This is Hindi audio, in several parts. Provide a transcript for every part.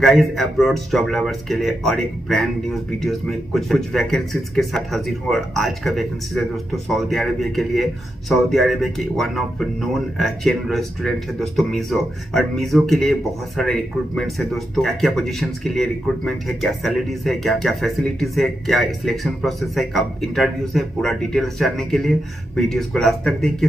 गाइस अब्रॉड जॉब लवर्स के लिए और एक ब्रांड न्यूज़ वीडियोस में कुछ कुछ वैकेंसीज के साथ हाजिर हूँ और आज का वैकेंसी है दोस्तों सऊदी अरेबिया के लिए। सऊदी अरेबिया की one of known chain restaurant है दोस्तों मीजो और मीजो के लिए बहुत सारे रिक्रूटमेंट है दोस्तों। क्या क्या पोजिशन के लिए रिक्रूटमेंट है, क्या सैलरीज है, क्या क्या फैसिलिटीज़ है, क्या सिलेक्शन प्रोसेस है, कब इंटरव्यूज़ है, पूरा डिटेल्स जानने के लिए। वीडियोस को लास्ट तक देखिए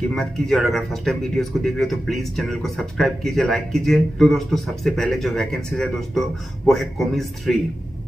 कीमत कीजिए और अगर फ़र्स्ट टाइम वीडियोस को देख रहे हो तो प्लीज़ चैनल को सब्सक्राइब कीजिए लाइक कीजिए। तो दोस्तों, सबसे पहले जो वैकेंसी है दोस्तों दोस्तों वो है कोमिज थ्री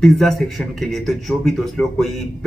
पिज्जा सेक्शन के लिए तो जो भी दोस्तों कोई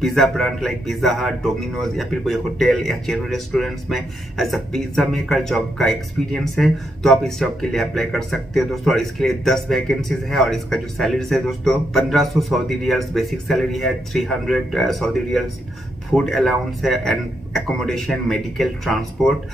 pizza brand like pizza hut Domino's या फिर कोई होटल या चेन रेस्टोरेंट्स में as a pizza maker job का एक्सपीरियंस है तो आप इस जॉब के लिए अप्लाई कर सकते हो दोस्तों। और इसके लिए दस वैकेंसीज है और इसका जो सैलरी है दोस्तों, पंद्रह सऊदी रियल्स बेसिक सैलरी है three hundred Saudi riyals food allowance है and accommodation medical transport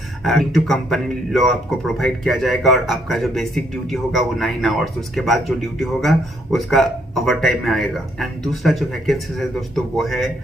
to company लो आपको प्रोवाइड किया जाएगा और आपका जो बेसिक ड्यूटी होगा वो नाइन आवर्स उसके बाद जो ड्यूटी होगा, उसका ओवर टाइम में आएगा। एंड दूसरा जो वैकेंसी है दोस्तों, वो है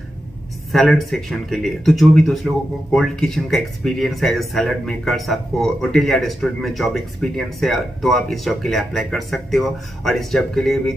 सैलड सेक्शन के लिए। तो जो भी दोस्त लोगों को कोल्ड किचन का एक्सपीरियंस है सैलड मेकर्स आपको होटल या रेस्टोरेंट में जॉब एक्सपीरियंस है तो आप इस जॉब के लिए अप्लाई कर सकते हो। और इस जॉब के लिए भी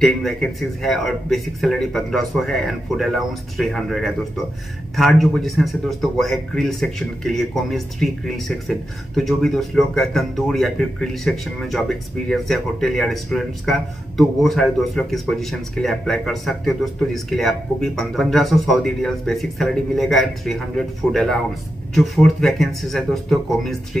टेन वैकेंसीज है और बेसिक सैलरी 1500 है एंड फ़ूड अलाउंस 300 है दोस्तों। थर्ड जो पोजीशन है दोस्तों वो है क्रिल सेक्शन के लिए कॉमिज थ्री क्रिल सेक्शन तो जो भी दोस्त लोग तंदूर या फिर क्रिल सेक्शन में जॉब एक्सपीरियंस है होटल या रेस्टोरेंट्स का तो वो सारे दोस्त लोग किस पोजिशन के लिए अप्लाई कर सकते हो दोस्तों, जिसके लिए आपको भी पंद्रह सौ सऊदी रियल्स बेसिक सैलरी मिलेगा एंड थ्री फ़ूड अलाउंस जो फोर्थ वैकेंसीज है दोस्तों कॉमिज थ्री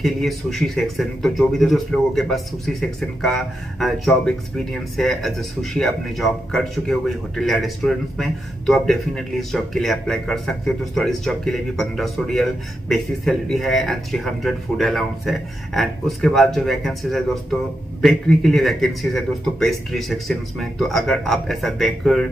के लिए सुशी सेक्शन तो जो भी दोस्त लोगों के पास सुशी सेक्शन का जॉब एक्सपीरियंस है एज अ सुशी आपने जॉब कर चुके हो गई होटल या रेस्टोरेंट में तो आप डेफिनेटली इस जॉब के लिए अप्लाई कर सकते हो दोस्तों। इस जॉब के लिए भी पंद्रह सौ रियल बेसिक सैलरी है and three hundred food allowance है। एंड उसके बाद जो वैकेंसीज है दोस्तों बेकरी के लिए वैकेंसीज है दोस्तों पेस्ट्री सेक्शन में। तो अगर आप ऐसा बेकर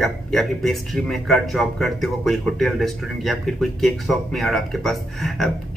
या, या फिर पेस्ट्री मेकर जॉब करते हो कोई होटल रेस्टोरेंट या फिर कोई केक शॉप में और आपके पास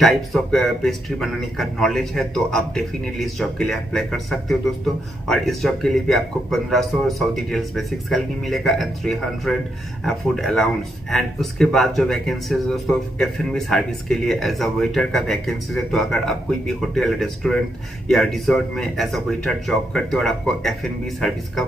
टाइप्स ऑफ़ पेस्ट्री बनाने का नॉलेज है तो आप डेफिनेटली इस जॉब के लिए अप्लाई कर सकते हो दोस्तों। और इस जॉब के लिए भी आपको 1500 सऊदी रियल्स बेसिक सैलरी मिलेगा एंड 300 फ़ूड अलाउंस एंड उसके बाद जो वैकेंसी दोस्तों एफएनबी सर्विस के लिए एज अ वेटर का वैकेंसी है तो अगर आप कोई भी होटल रेस्टोरेंट या रिजोर्ट में एज अ वेटर जॉब करते हो और आपको एफ़ सर्विस का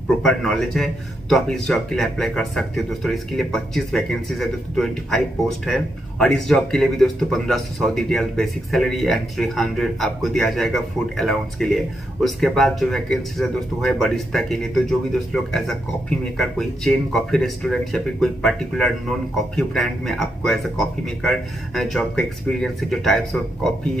प्रॉपर नॉलेज है तो आप इस जॉब के लिए अप्लाई कर सकते हो दोस्तों। इसके लिए 25 वैकेंसीज है दोस्तों 25 पोस्ट है। और इस जॉब के लिए भी दोस्तों पंद्रह सौ Saudi riyal basic salary and three hundred आपको दिया जाएगा फ़ूड अलाउंस के लिए। उसके बाद जो वैकेंसी है दोस्तों है बरिस्ता के लिए। तो जो भी दोस्त लोग एज अ कॉफ़ी मेकर कोई चेन कॉफ़ी रेस्टोरेंट या फिर कोई पर्टिकुलर नॉन कॉफ़ी ब्रांड में आपको as a coffee maker job का एक्सपीरियंस है, जो types of coffee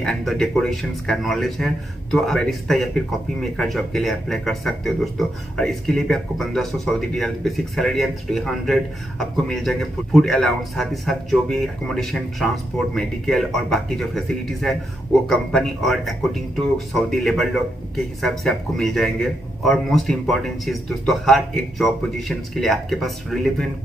and the decoration का नॉलेज है तो आप बरिस्ता या फिर कॉफ़ी मेकर जॉब के लिए अप्लाई कर सकते हो दोस्तों। और इसके लिए भी आपको पंद्रह सौ Saudi riyal basic salary and three hundred आपको मिल जाएँगे फ़ूड अलाउंस साथ ही साथ जो भी अकोमोडेशन एजुकेशन ट्रांसपोर्ट मेडिकल और बाकी जो फैसिलिटीज़ है, वो कंपनी और according to Saudi labour law के हिसाब से आपको मिल जाएँगे। और मोस्ट इंपॉर्टेंट चीज़, दोस्तों, हर एक जॉब पोजीशन के लिए आपके पास रिलेवेंट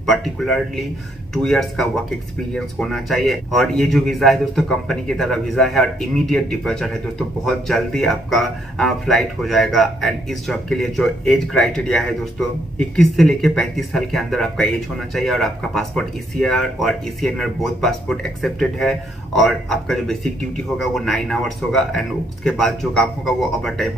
पर्टिकुलरली टू इयर्स का वर्क एक्सपीरियंस होना चाहिए। और ये जो वीज़ा है, दोस्तों कंपनी की तरह वीज़ा है और इमीडिएट डिपर्चर है, दोस्तों, बहुत जल्दी आपका फ़्लाइट हो जाएगा। एंड इस जॉब के लिए जो एज क्राइटेरिया है, दोस्तों 21 से लेके 35 साल के अंदर आपका एज होना चाहिए और आपका पासपोर्ट ईसीआर और ईसीएनआर बोथ पासपोर्ट एक्सेप्टेड है। और आपका जो बेसिक ड्यूटी होगा, वो नाइन आवर्स होगा। एंड उसके बाद जो काम होगा, वो ओवर टाइम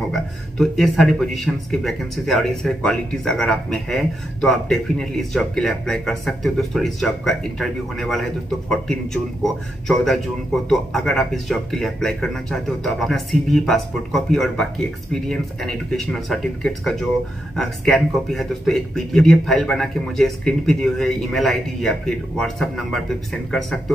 होगा। तो ये सारे पोजिशन की वैकेंसी और ये सारे क्वालिटीज अगर आप में है तो आप डेफिनेटली इस जॉब के लिए अप्लाई कर सकते हो। दोस्तों इस जॉब का इंटरव्यू होने वाला है दोस्तों फोर्टीन जून को चौदह जून को। तो अगर आप इस जॉब के लिए अप्लाई करना चाहते हो तो आप अपना सीबी पासपोर्ट कॉपी और बाकी एक्सपीरियंस एंड एजुकेशनल सर्टिफिकेट्स का जो स्कैन कॉपी है दोस्तों एक पीडीएफ फ़ाइल बना के मुझे स्क्रीन पे दिए हुए ईमेल आईडी या फिर व्हाट्सएप नंबर पे सेंड कर सकते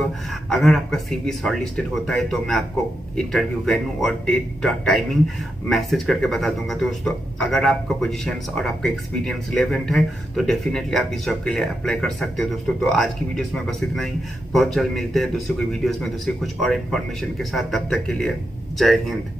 हो। अगर आपका सीबी शॉर्टलिस्टेड होता है तो मैं आपको इंटरव्यू वेन्यू और डेट टाइमिंग मैसेज करके बता दूँगा। तो दोस्तों अगर आपका पोजीशन और आपका एक्सपीरियंस रिलेवेंट है तो डेफिनेटली आप इस जॉब के लिए अप्लाई कर सकते हो दोस्तों। तो आज की वीडियोस में बस इतना ही। बहुत जल्द मिलते हैं दूसरी कोई वीडियोस में। दूसरी कुछ और इन्फॉर्मेशन के साथ। तब तक के लिए जय हिंद।